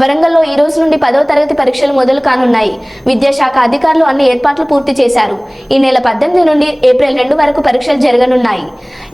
వరంగల్లో ఈ రోజు నుండి పదవ తరగతి పరీక్షలు మొదలు కానున్నాయి. విద్యాశాఖ అధికారులు అన్ని ఏర్పాట్లు పూర్తి చేశారు. ఈ నెల పద్దెనిమిది నుండి ఏప్రిల్ రెండు వరకు పరీక్షలు జరగనున్నాయి.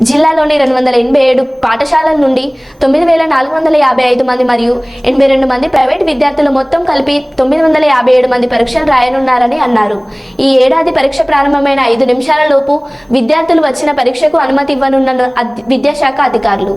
జిల్లాలోని రెండు వందల ఎనభై ఏడు పాఠశాలల నుండి తొమ్మిది వేల నాలుగు వందల యాభై ఐదు మంది మరియు ఎనభై రెండు మంది ప్రైవేట్ విద్యార్థులు మొత్తం కలిపి తొమ్మిది వందల యాభై ఏడు మంది పరీక్షలు రాయనున్నారని అన్నారు. ఈ ఏడాది పరీక్ష ప్రారంభమైన ఐదు నిమిషాల లోపు విద్యార్థులు వచ్చిన పరీక్షకు అనుమతి ఇవ్వనున్న విద్యాశాఖ అధికారులు.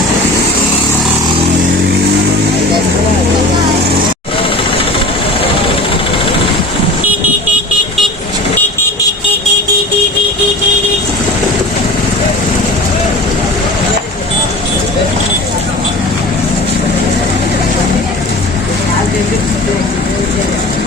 てるって。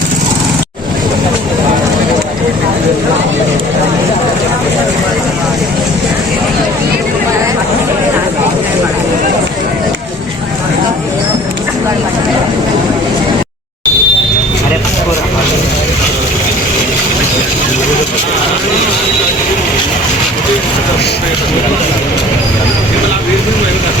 ఎంత లాభ